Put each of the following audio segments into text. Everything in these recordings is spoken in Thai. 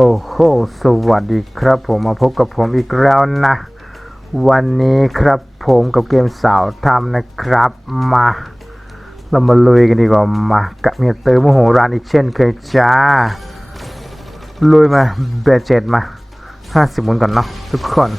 โอ้โห สวัสดีครับผมมาพบกับผมอีกแล้วนะ วันนี้ครับผมกับเกมสาวทำนะครับมา เรามาลุยกันดีกว่ามากับเมียเติมโมโหรานอีกเช่นเคยจ้า ลุยมาเบเจ็ดมาห้าสิบมุนก่อนเนาะทุกคน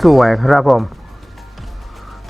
สวยครับผม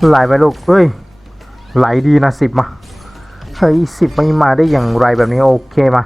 ไหลไปลูกเฮ้ย ไหลดีนะสิบมา เฮ้ยสิบไม่มาได้อย่างไรแบบนี้โอเคมา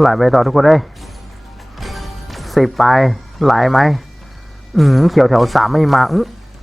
ไหลไปต่อทุกคนได้สิบไปไหลไหมอืมเขียวแถวสามไม่มา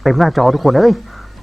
เต็มหน้าจอทุกคนเอ้ย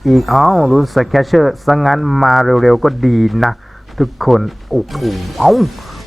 อีกอ้าวรุ่นสแคชเชอร์สังั้นมาเร็วๆก็ดีนะทุกคนโอ้โหเอ้า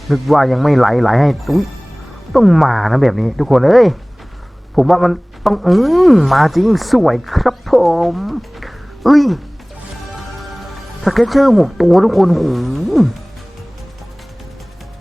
นึกว่ายังไม่ไหลไหลให้อุ้ยต้องมานะแบบนี้ ทุกคนเอ้ยผมว่ามันต้องอืมมาจริงสวยครับผมเอ้ย สเก็ตเชอร์หกตัวทุกคนโห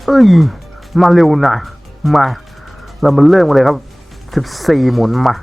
เอ้ย มาเร็วหนะมา เรามาเริ่มกันเลยครับสิบสี่หมุนมา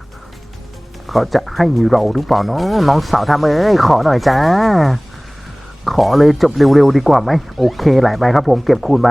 เขาจะให้เราหรือเปล่าเนาะน้องสาวทำเอ้ย ขอหน่อยจ้า ขอเลยจบเร็วๆดีกว่าไหม โอเคไหลไปครับผมเก็บคูณไป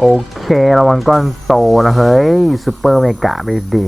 โอเคระวังก้อนโตนะ เฮ้ยซูเปอร์เมกะไปดี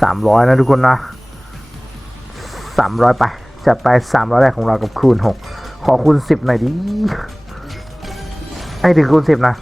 สามร้อยนะทุกคนนะสามร้อยไป จัดไปสามร้อยแรกของเรากับคูณหกขอคูณสิบหน่อยดิให้ถึงคูณสิบนะ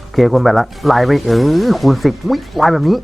โอเคคูณแบบละไลน์ไปเออคูณสิบอุ้ยไลน์แบบนี้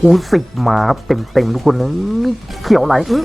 คูณสิบมาครับเต็มเต็มๆทุกคนนะนี่เขียวไหลอื้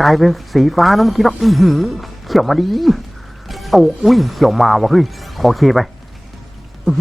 กลายเป็นสีฟ้านะเมื่อกี้เนาะอือหือเขียวมาดีโอ้อุ้ยเขียวมาวะเฮ้ยขอเคไปอื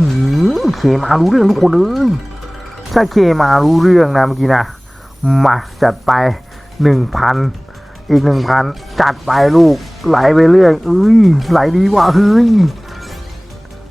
อเคมารู้เรื่องทุกคนเอ้ยถ้าเคมารู้เรื่องนะเมื่อกี้นะมาจัดไปหนึ่งพัน อีกหนึ่งพันจัดไปลูกไหลไปเรื่อยเอ้ยไหลดีว่ะเฮ้ย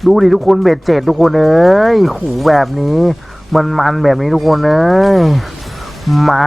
ดูดิทุกคนเบ็ดเจ็ดทุกคนเอ้ยหูแบบนี้ มันมันแบบนี้ทุกคนเอ้ยมา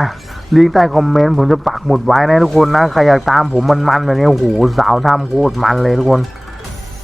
ลิงก์ใต้คอมเมนต์ผมจะปักหมุดไว้นะทุกคนนะใครอยากตามผมมันมันแบบนี้โอ้โหสาวทำโคตรมันเลยทุกคน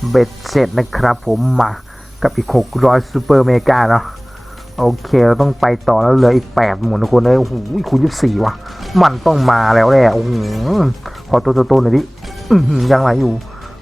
เบ็ดเจ็ดนะครับผมมากับอีกหกร้อยซูเปอร์เมกาเนาะ โอเคเราต้องไปต่อแล้วเหลืออีกแปดหมุนทุกคนเลยโอ้โหคูณยี่สิบสี่ว่ะมันต้องมาแล้วแหละโอ้โหขอตัวโตๆหน่อยดิยังไหลอยู่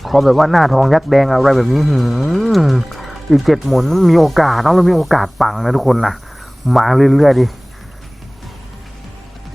ขอแบบว่าหน้าทองยักษ์แดงอะไรแบบนี้หือีกเจ็ดหมุนมีโอกาสเนาะเรามีโอกาสปังนะทุกคนนะมาเรื่อยๆดิ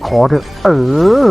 ขอเถอะเออ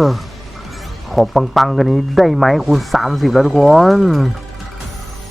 ขอปังๆกันนี้ได้ไหมคูณสามสิบแล้วทุกคน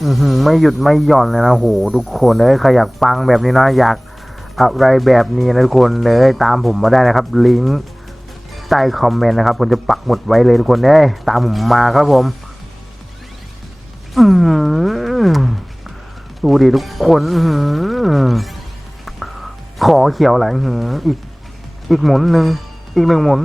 อือไม่หยุดไม่หย่อนเลยนะโหทุกคนเลยใครอยากปังแบบนี้นะอยาก อะไรแบบนี้นะทุกคนเลยตามผมมาได้นะครับ ลิงก์ใต้คอมเมนต์นะครับผมจะปักหมุดไว้เลยทุกคนเอ้ยตามผมมาครับผมดูดิทุกคนอขอเขียวหลังหืออีก อีกหมุนหนึ่งอีกหนึ่งหมุน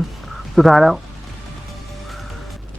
สุดท้ายแล้ว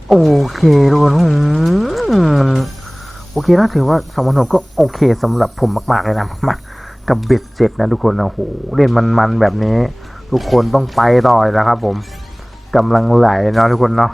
โอเคทุกคนโอเคนะถือว่าสองพันหกก็โอเคสำหรับผมมาก ๆ เลยนะมาก บเบ็ดเจ็ดนะทุกคนนะโอ้โหเล่นมันๆแบบนี้ ทุกคนต้องไปต่อเลยนะครับผมกำลังไหลเนาะทุกคนเนาะ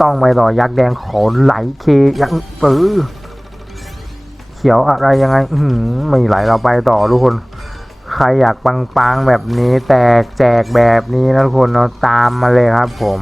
ต้องไปต่อยักษ์แดงขอไหลเคยักษ์ปื้อเขียวอะไรยังไง อืไม่ไหลเราไปต่อทุกคน ใครอยากปังๆแบบนี้แตกแจกแบบนี้นะทุกคนเนาะตามมาเลยครับ ผม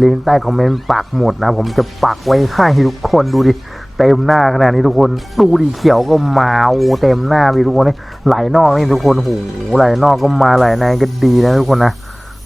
ลิงก์ใต้คอมเมนต์ปักหมุดนะ ผมจะปักไว้ให้ทุกคนดูดิ เต็มหน้าขนาดนี้ทุกคนดูดิเขียวก็มาโอ้เต็มหน้าพี่ทุกคนนี่ไหลนอกนี่ทุกคนโหไหลนอกก็มาไหลในก็ดีนะทุกคนนะ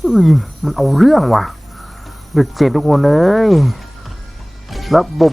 เอ้ยมันเอาเรื่องว่ะเบ็ดเจ็ดทุกคนเอ้ยระบบ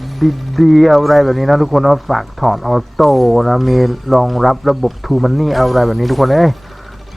ดีๆอะไรแบบนี้นะทุกคนนะฝากถอนออโต้นะมีรองรับระบบทูมันนี่อะไรแบบนี้ทุกคนเอ้ย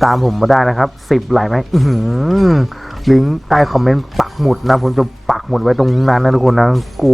ตามผมมาได้นะครับสิบไหลไหมลิงก์ใต้คอมเมนต์ปักหมุดนะ ผมจะปักหมุดไว้ตรงนั้นนะทุกคนนะกู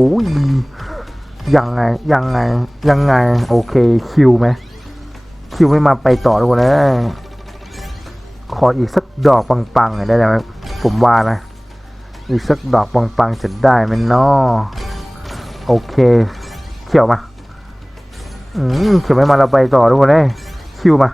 ยังไงยังไงยังไงโอเคคิวไหมคิวไม่มาไปต่อทุกคนเลยขออีกสักดอกปังๆหน่อยได้ไหมผมว่านะ อีกสักดอกปังๆจะได้ไหมเนาะโอเค เขียวมาอืมเขียวไม่มาเราไปต่อทุกคนเลยคิวมา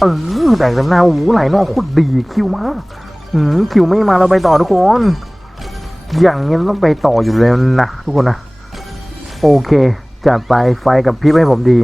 เออแตกเต็มหน้าโอ้โหไหลนอกโคตรดีคิวมาอืมคิวไม่มาเราไปต่อทุกคน อย่างนี้ต้องไปต่ออยู่เลยนะทุกคนนะ โอเค จัดไปไฟกับพริบให้ผมดี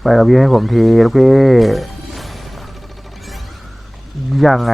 ไฟกับพริบให้ผมทีลูกพี่ ยังไง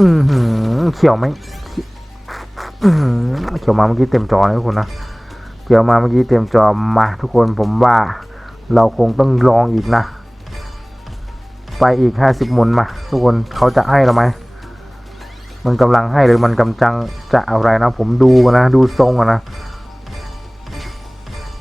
อือหือเขียวไหมอือหือเขียวมาเมื่อกี้เต็มจอนะทุกคนนะ เขียวมาเมื่อกี้เต็มจอมาทุกคนผมว่า เราคงต้องลองอีกนะ ไปอีกห้าสิบหมุนมา ทุกคนเขาจะให้เราไหม มันกำลังให้หรือมันกำจังจะอะไรนะ ผมดูนะดูทรงอนนะ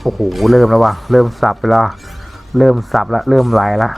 โอ้โหเริ่มแล้วว่ะเริ่มสับไปแล้วเริ่มสับล้วเริ่มไหลละ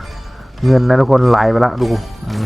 เงินนะทุกคนไหลไปล้วดูม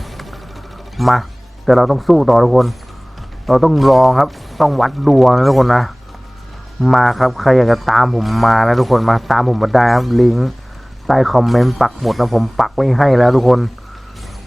มา แต่เราต้องสู้ต่อทุกคน เราต้องลองครับ ต้องวัดดวงนะทุกคนนะมาครับใครอยากจะตามผมมานะทุกคนมาตามผมมาได้ครับลิงก์ใต้คอมเมนต์ปักหมดนะผมปักไว้ให้แล้วทุกคน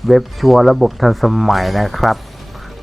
เว็บชัวร์ระบบทันสมัยนะครับ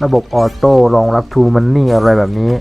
ระบบออโต้รองรับทูมันนี่อะไรแบบนี้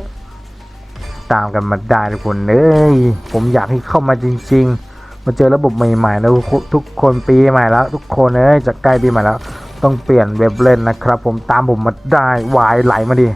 ตามกันมาได้ทุกคนเอ้ยผมอยากให้เข้ามาจริง ๆ มาเจอระบบใหม่ๆนะทุกคนทุกคนปีใหม่แล้ว ทุกคนเอ้ยจะใกล้ปีใหม่แล้ว ต้องเปลี่ยนเว็บเล่นนะครับ ผมตามผมมาได้วายไหลมาดิ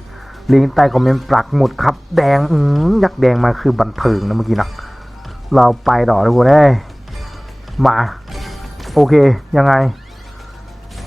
ลิงก์ใต้คอมเมนต์ปักหมุดครับ แดงอืยักษ์แดงมาคือบันเทิงนะเมื่อกี้นะเราไปต่อทุกคนเอ้ยมา โอเคยังไง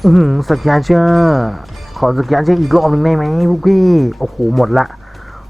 อืสแกนเชอร์ ขอสแกนเช็คอีกรอบหนึ่งได้ไหมพวกพี่โอ้โหหมดละ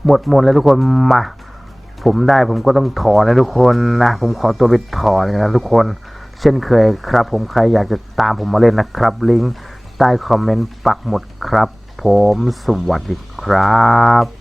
หมดหมดแล้วทุกคนมา ผมได้ผมก็ต้องถอนนะทุกคนนะผมขอตัวไปถอนกันนะทุกคน เช่นเคยครับ ผมใครอยากจะตามผมมาเล่นนะครับ ลิงก์ใต้คอมเมนต์ปักหมดครับ ผมสวัสดีครับ